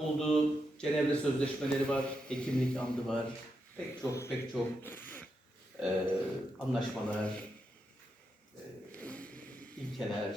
olduğu Cenevre Sözleşmeleri var, hekimlik andı var, pek çok pek çok e, anlaşmalar, e, ilkeler,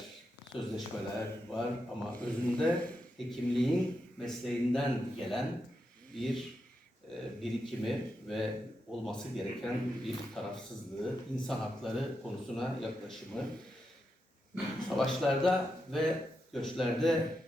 sözleşmeler var. Ama özünde hekimliğin mesleğinden gelen bir e, birikimi ve olması gereken bir tarafsızlığı, insan hakları konusuna yaklaşımı, savaşlarda ve göçlerde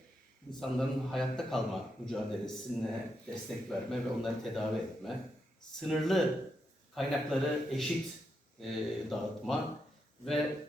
insanların hayatta kalma mücadelesine destek verme ve onları tedavi etme, sınırlı kaynakları eşit e, dağıtma ve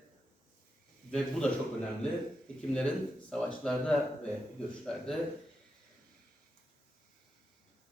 ve bu da çok önemli. Hekimlerin savaşlarda ve göçlerde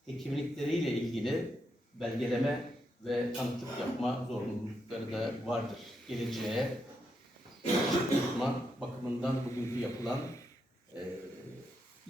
hekimlikleriyle ilgili belgeleme ve tanıklık yapma zorunlulukları da vardır. Geleceğe bakımından bugünkü yapılan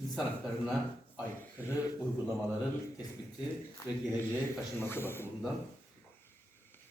insan haklarına aykırı uygulamaların tespiti ve geleceğe taşınması bakımından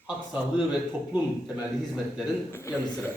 hak sağlığı ve toplum temelli hizmetlerin yanı sıra.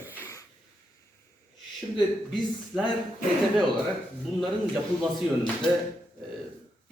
Şimdi bizler TTB olarak bunların yapılması yönünde e,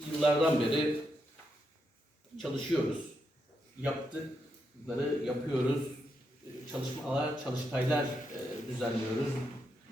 yıllardan beri çalışıyoruz. Yaptıkları yapıyoruz. E, Çalışmalar, çalıştaylar e, düzenliyoruz.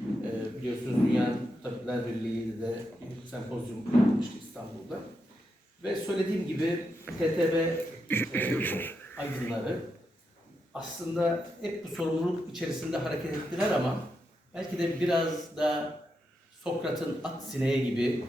E, biliyorsunuz Dünya Tabipler Birliği'yle de sempozyum yapılmıştı İstanbul'da. Ve söylediğim gibi TTB e, aydınları aslında hep bu sorumluluk içerisinde hareket ettiler ama belki de biraz da Sokrat'ın at sineği gibi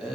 e,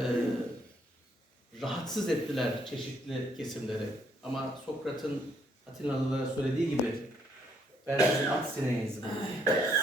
rahatsız ettiler çeşitli kesimleri. Ama Sokrat'ın Atinalılara söylediği gibi ben sizin at sineğinizim.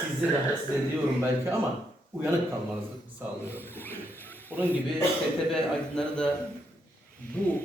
Sizi rahatsız ediyorum belki ama uyanık kalmanızı sağlıyorum. Onun gibi TTB aydınları da bu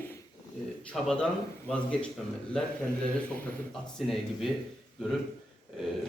e, çabadan vazgeçmemeliler. Kendileri Sokrat'ın at sineği gibi görüp e,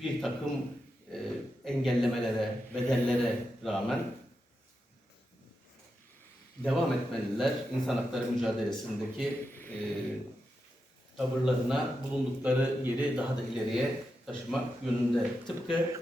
bir takım e, engellemelere, bedellere rağmen devam etmeliler. İnsan hakları mücadelesindeki tavırlarına bulundukları yeri daha da ileriye taşımak yönünde. Tıpkı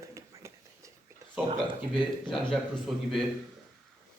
Sokrat gibi, Jean-Jacques Rousseau gibi,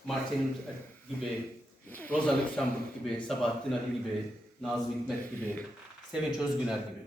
Martin Luther gibi, Rosa Luxemburg gibi, Sabahattin Ali gibi, Nazım Hikmet gibi, Sevinç Özgüner gibi.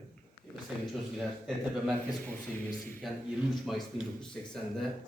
Sevinç Özgüner, TTB Merkez Konseyi üyesiyken 23 Mayıs 1980'de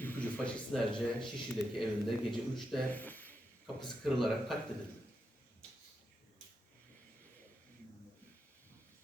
ülkücü faşistlerce Şişli'deki evinde gece 3'te kapısı kırılarak katledildi.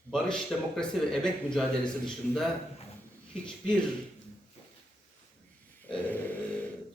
Barış, demokrasi ve emek mücadelesi dışında hiçbir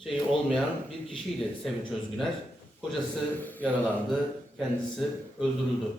şeyi olmayan bir kişiydi Sevinç Özgüner. Kocası yaralandı, kendisi öldürüldü.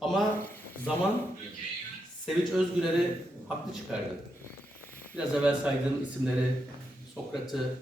Ama zaman Sevinç Özgüner'i haklı çıkardı. Biraz evvel saydığım isimleri Sokrat'ı,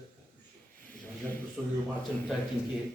Jean-Jacques Rousseau'yu, Martin Luther King'i,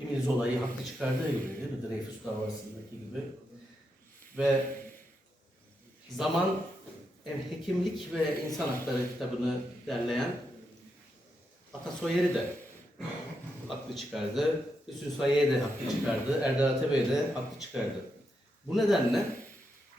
Emile Zola'yı haklı çıkardığı gibi, değil mi? Dreyfus davasındaki gibi. Ve zaman hem hekimlik ve insan hakları kitabını derleyen Atasoyer'i de haklı çıkardı. Hüsnü Sayı'ya de haklı çıkardı. Erdal Atabey de haklı çıkardı. Bu nedenle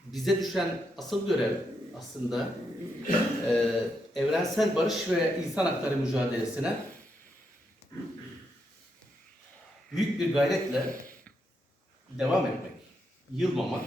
bize düşen asıl görev aslında e, evrensel barış ve insan hakları mücadelesine büyük bir gayretle devam etmek, yılmamak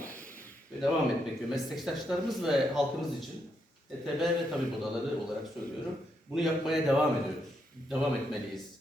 ve devam etmek ve meslektaşlarımız ve halkımız için ETB ve tabip odaları olarak söylüyorum. Bunu yapmaya devam ediyoruz. Devam etmeliyiz.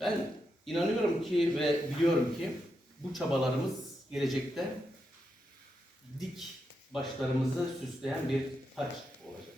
Ben inanıyorum ki ve biliyorum ki bu çabalarımız gelecekte dik başlarımızı süsleyen bir taç olacak.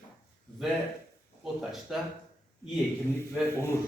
Ve o taçta iyi hekimlik ve onur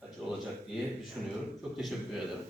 taçı olacak diye düşünüyorum. Çok teşekkür ederim.